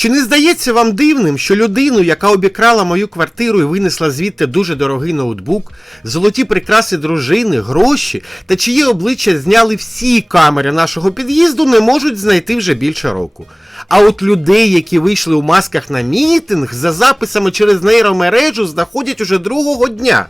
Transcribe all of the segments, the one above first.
Чи не здається вам дивним, що людину, яка обікрала мою квартиру і винесла звідти дуже дорогий ноутбук, золоті прикраси дружини, гроші та чиї обличчя зняли всі камери нашого під'їзду, не можуть знайти вже більше року? А от людей, які вийшли у масках на мітинг, за записами через нейромережу знаходять уже другого дня.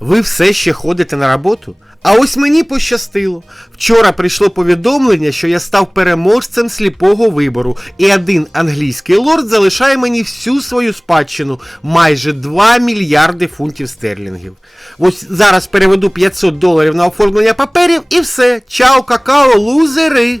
Ви все ще ходите на роботу? А ось мені пощастило. Вчора прийшло повідомлення, що я став переможцем сліпого вибору, і один англійський лорд залишає мені всю свою спадщину майже 2 мільярди фунтів стерлінгів. Ось зараз переведу 500 доларів на оформлення паперів і все. Чао, какао, лузери!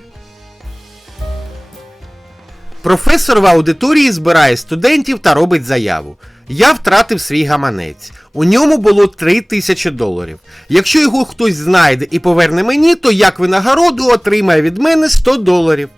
Професор в аудиторії збирає студентів та робить заяву. Я втратив свій гаманець. У ньому було 3 тисячі доларів. Якщо його хтось знайде і поверне мені, то як винагороду отримає від мене 100 доларів.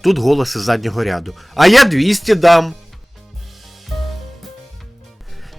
Тут голос заднього ряду. А я 200 дам.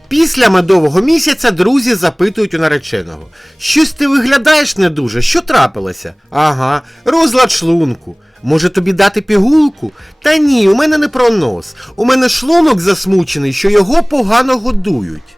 Після медового місяця друзі запитують у нареченого: Щось ти виглядаєш не дуже, що трапилося? Ага, розлад шлунку. Може тобі дати пігулку? Та ні, у мене не пронос. У мене шлунок засмучений, що його погано годують.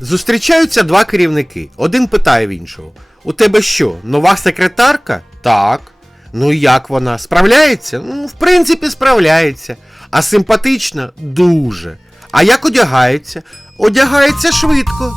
Зустрічаються два керівники. Один питає в іншого: У тебе що, нова секретарка? Так. Ну і як вона? Справляється? Ну, в принципі, справляється. А симпатична? Дуже. А як одягається? Одягається швидко.